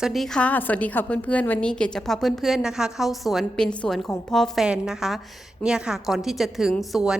สวัสดีค่ะ สวัสดีค่ะเพื่อนๆ วันนี้เกดจะพาเพื่อนๆนะคะ เข้าสวนเป็นสวนของพ่อแฟนนะคะ เนี่ยค่ะก่อนที่จะถึงสวน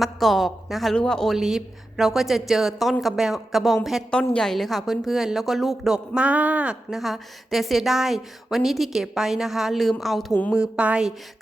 มะกอกนะคะหรือว่าโอลิฟ เราก็จะเจอต้นกระบกระบองเพชรต้นใหญ่เลยค่ะเพื่อนๆ แล้วก็ลูกดกมากนะคะ แต่เสียดายวันนี้ที่เก็บไปนะคะ ลืมเอาถุงมือไป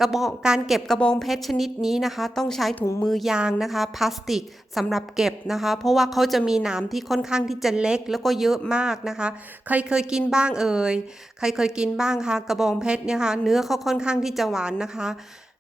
กระบองการเก็บกระบองเพชรชนิดนี้นะคะ ต้องใช้ถุงมือยางนะคะพลาสติกสำหรับเก็บนะคะ เพราะว่าเขาจะมีหนามที่ค่อนข้างที่จะเล็กแล้วก็เยอะมากนะคะ ใครเคยกินบ้างเอ่ยใครเคยกินบ้างคะกระบองเพชรเนี่ยค่ะเนื้อเขาค่อนข้างที่จะหวานนะคะ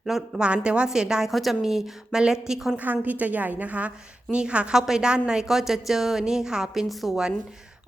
แล้วหวานแต่ว่าเสียดายเขาจะมีเมล็ดที่ค่อนข้างที่จะใหญ่นะคะ นี่ค่ะเข้าไปด้านในก็จะเจอนี่ค่ะเป็นสวน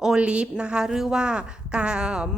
โอลิฟนะคะ หรือว่ากา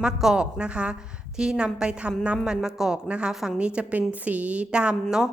มะกอกนะคะ ที่นำไปทำน้ำมันมะกอกนะคะ ฝั่งนี้จะเป็นสีดำเนาะ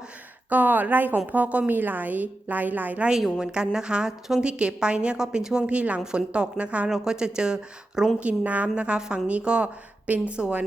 ก็ไร่ของพ่อก็มีหลายหลายหลายไร่อยู่เหมือนกันนะคะ ช่วงที่เก็บไปเนี่ยก็เป็นช่วงที่หลังฝนตกนะคะ เราก็จะเจอรุงกินน้ำนะคะ ฝั่งนี้ก็เป็นสวน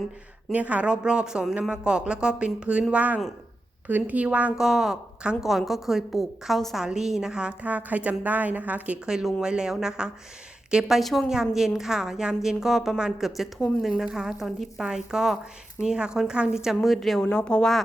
เนี่ยค่ะรอบๆสวนน้ำมะกอก แล้วก็เป็นพื้นว่าง พื้นที่ว่างก็ครั้งก่อนก็เคยปลูกข้าวสาลี่นะคะ ถ้าใครจำได้นะคะ เก๋เคยลงไว้แล้วนะคะ เก็บไปช่วงยามเย็นค่ะ ยามเย็นก็ประมาณเกือบจะทุ่มหนึ่งนะคะ ตอนที่ไปก็นี่ค่ะค่อนข้างที่จะมืดเร็วเนาะเพราะว่า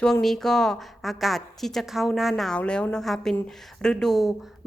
ช่วงนี้ก็อากาศที่จะเข้าหน้าหนาวแล้วนะคะ เป็นฤดู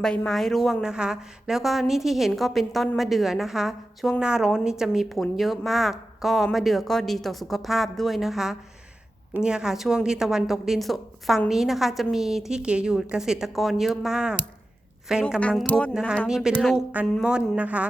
ใบไม้ร่วงนะคะ แล้วก็นี่ที่เห็นก็เป็นต้นมะเดื่อนะคะ ช่วงหน้าร้อนนี่จะมีผลเยอะมาก ก็มะเดื่อก็ดีต่อสุขภาพด้วยนะคะ เนี่ยค่ะช่วงที่ตะวันตกดินสุฝั่งนี้นะคะ จะมีที่เก๋อยู่เกษตรกรเยอะมาก แฟนกำลังทุบนะคะลูกอัลมอนด์นะคะนี่เป็นเพื่อนๆลูกอัลมอนด์นะคะ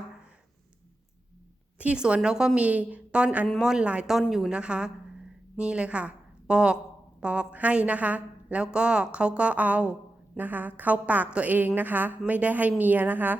ที่สวนเราก็มีต้นอัลมอนด์หลายต้นอยู่นะคะ นี่เลยค่ะ ปอกปอกให้นะคะ แล้วก็เขาก็เอานะคะ เข้าปากตัวเองนะคะ ไม่ได้ให้เมียนะคะ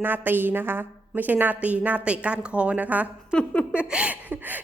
หน้าตีนะคะ ไม่ใช่หน้าตีหน้าเตะก้านคอนะคะ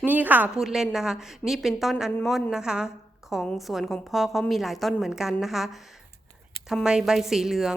นี่ค่ะพูดเล่นนะคะ นี่เป็นต้นอัลมอนด์นะคะ ของสวนของพ่อเขามีหลายต้นเหมือนกันนะคะทำไมใบสีเหลือง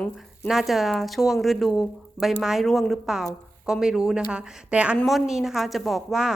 น่าจะช่วงฤดูใบไม้ร่วงหรือเปล่า ก็ไม่รู้นะคะ แต่อัลมอนด์นี้นะคะจะบอกว่า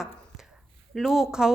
ลูกเขา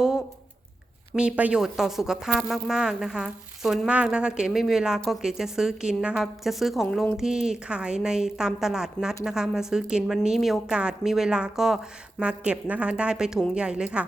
มีประโยชน์ต่อสุขภาพมากๆนะคะ ส่วนมากนะคะเก๋ไม่มีเวลาก็เก๋จะซื้อกินนะคะ จะซื้อของลงที่ขายในตามตลาดนัดนะคะ มาซื้อกินวันนี้มีโอกาสมีเวลาก็มาเก็บนะคะ ได้ไปถุงใหญ่เลยค่ะ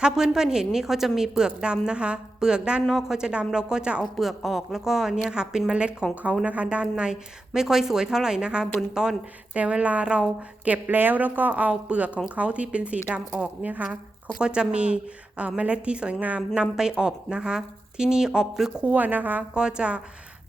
ถ้าเพื่อนๆเห็นนี่เขาจะมีเปลือกดำนะคะ เปลือกด้านนอกเขาจะดำเราก็จะเอาเปลือกออก แล้วก็เนี่ยค่ะ เป็นเมล็ดของเขานะคะ ด้านในไม่ค่อยสวยเท่าไหร่นะคะ บนต้น แต่เวลาเราเก็บแล้วแล้วก็เอาเปลือกของเขาที่เป็นสีดำออกเนี่ยค่ะ เขาก็จะมีเมล็ดที่สวยงามนำไปอบนะคะ ที่นี่อบหรือคั่วนะคะ ก็จะ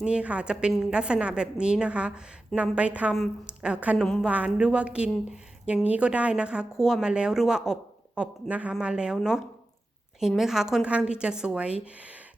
นี่ค่ะจะเป็นลักษณะแบบนี้นะคะนำไปทำขนมหวานหรือว่ากินอย่างนี้ก็ได้นะคะคั่วมาแล้วหรือว่าอบอบนะคะมาแล้วเนาะเห็นไหมคะค่อนข้างที่จะสวย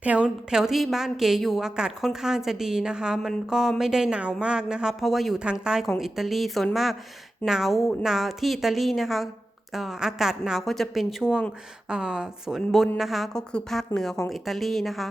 แถวแถวที่บ้านเก๋อยู่อากาศค่อนข้างจะดีนะคะ มันก็ไม่ได้หนาวมากนะคะ เพราะว่าอยู่ทางใต้ของอิตาลีส่วนมากหนาวหนาวที่อิตาลีนะคะ อากาศหนาวก็จะเป็นช่วงส่วนบนนะคะ ก็คือภาคเหนือของอิตาลีนะคะ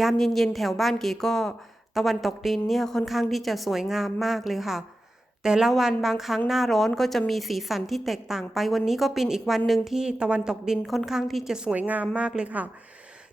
ยามเย็นๆแถวบ้านเก๋ก็ตะวันตกดินเนี่ยค่อนข้างที่จะสวยงามมากเลยค่ะ แต่ละวันบางครั้งหน้าร้อนก็จะมีสีสันที่แตกต่างไปวันนี้ก็เป็นอีกวันหนึ่งที่ตะวันตกดินค่อนข้างที่จะสวยงามมากเลยค่ะ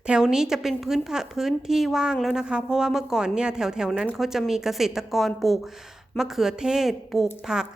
แถวนี้จะเป็นพื้นพื้นที่ว่างแล้วนะคะ เพราะว่าเมื่อก่อนเนี่ยแถวแถวนั้นเขาจะมีเกษตรกรปลูกมะเขือเทศปลูกผัก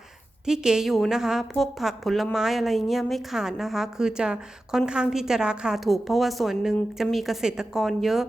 ที่เก๋อยู่นะคะ พวกผักผลไม้อะไรเงี้ยไม่ขาดนะคะ คือจะค่อนข้างที่จะราคาถูก เพราะว่าส่วนหนึ่งจะมีเกษตรกรเยอะ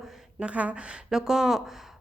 นะคะ แล้วก็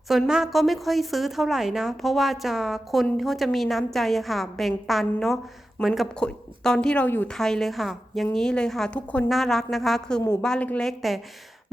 ส่วนมากก็ไม่ค่อยซื้อเท่าไหร่นะ เพราะว่าจะคนเขาจะมีน้ำใจอะค่ะ แบ่งปันเนาะเหมือนกับตอนที่เราอยู่ไทยเลยค่ะ อย่างนี้เลยค่ะ ทุกคนน่ารักนะคะ คือหมู่บ้านเล็ก ๆ แต่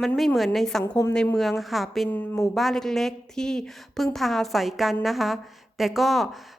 มันไม่เหมือนในสังคมในเมืองค่ะ เป็นหมู่บ้านเล็กๆ ที่พึ่งพาอาศัยกันนะคะ แต่ก็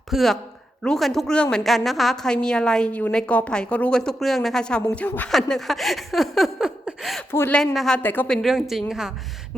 เผือก รู้กันทุกเรื่องเหมือนกันนะคะ ใครมีอะไรอยู่ในกอไผ่ก็รู้กันทุกเรื่องนะคะ ชาวบงชาวบ้านนะคะ พูดเล่นนะคะ แต่ก็เป็นเรื่องจริงค่ะ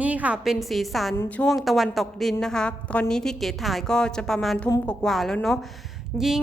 นี่ค่ะเป็นสีสันช่วงตะวันตกดินนะคะ ตอนนี้ที่เก๋ถ่ายก็จะประมาณทุ่มกว่าแล้วเนาะ ยิ่ง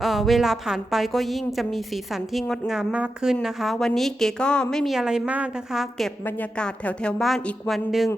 เเวลาผ่านไปก็ยิ่งจะมีสีสันที่งดงามมากขึ้นนะคะ วันนี้เก๋ก็ไม่มีอะไรมากนะคะ เก็บบรรยากาศแถวๆบ้านอีกวันหนึ่ง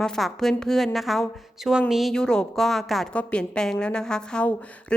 มาฝากเพื่อนๆนะคะ ช่วงนี้ยุโรปก็อากาศก็เปลี่ยนแปลงแล้วนะคะ เข้า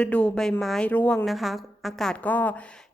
ฤดูใบไม้ร่วงนะคะ อากาศก็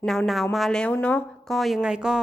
หนาวๆมาแล้วเนาะก็ยังไงก็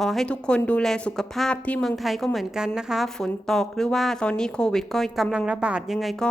ขอให้ทุกคนดูแลสุขภาพที่เมืองไทยก็เหมือนกันนะคะ ฝนตกหรือว่าตอนนี้โควิดก็กำลังระบาดยังไงก็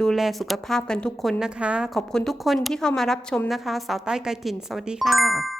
ดูแลสุขภาพกันทุกคนนะคะ ขอบคุณทุกคนที่เข้ามารับชมนะคะ สาวใต้ไกลถิ่น สวัสดีค่ะ